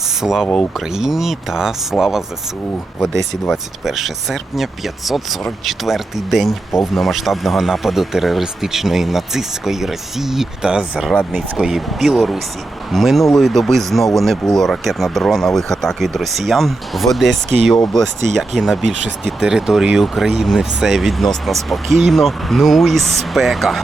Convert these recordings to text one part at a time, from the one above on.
Слава Україні та слава ЗСУ в Одесі 21 серпня, 544-й день повномасштабного нападу терористичної нацистської Росії та зрадницької Білорусі. Минулої доби знову не було ракетно-дронових атак від росіян в Одеській області, як і на більшості території України, все відносно спокійно. Ну і спека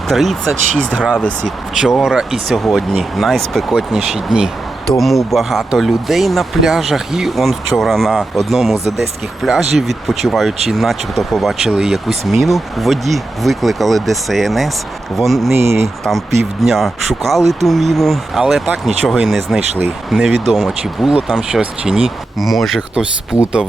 36 градусів вчора і сьогодні найспекотніші дні. Тому багато людей на пляжах. І он вчора на одному з одеських пляжів, відпочиваючи, начебто побачили якусь міну в воді, викликали ДСНС. Вони там півдня шукали ту міну, але так нічого і не знайшли. Невідомо, чи було там щось чи ні. Може хтось сплутав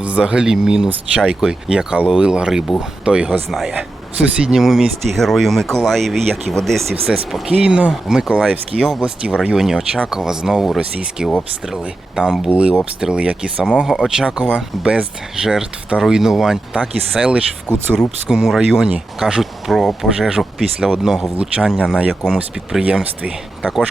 взагалі міну з чайкою, яка ловила рибу, хто його знає. В сусідньому місті Герою Миколаєві, як і в Одесі, все спокійно. В Миколаївській області, в районі Очакова, знову російські обстріли. Там були обстріли як і самого Очакова, без жертв та руйнувань, так і селищ в Куцурубському районі. Кажуть про пожежу після одного влучання на якомусь підприємстві. Також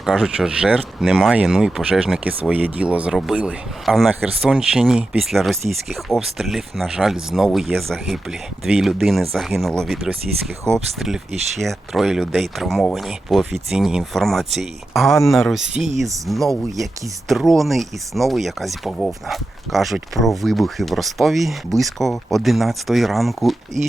кажуть, що жертв немає, ну і пожежники своє діло зробили. А на Херсонщині після російських обстрілів, на жаль, знову є загиблі. Дві людини загинуло від російських обстрілів, і ще троє людей травмовані по офіційній інформації. А на Росії знову якісь дрони і знову якась бавовна. Кажуть про вибухи в Ростові близько 11 ранку. І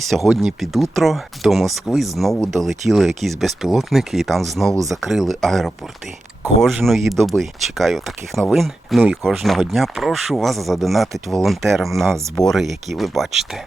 сьогодні під утро до Москви знову долетіли якісь безпілотники, і там знову закрили аеропорти. Кожної доби чекаю таких новин. Ну і кожного дня прошу вас задонатити волонтерам на збори, які ви бачите.